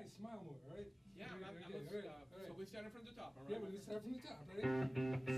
guys smile more, all right? Yeah, I'm, I'm, Okay, let's, all right, all right. so we started from the top, all right? Yeah, we're gonna start from the top, ready?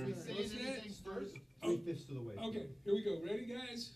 We Start. say What's that? anything first, Oh. three fifths of the way. Okay, here we go. Ready, guys?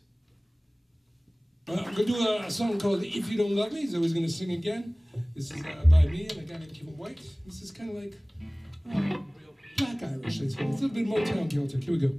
Uh, I'm gonna do a, a song called "If You Don't Love Me." So I was gonna sing again. This is uh, by me and a guy named Kevin White. This is kind of like uh, Black Irish. I'd. It's a little bit more Motown Celtic. Here we go.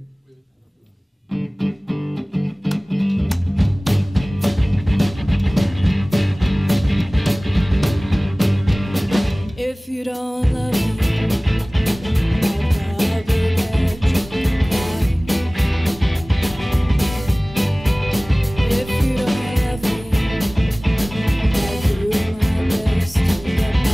Don't love me,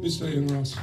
Mr. Ross.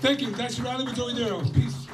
Thank you. That's Riley Zoe Darrow. Peace.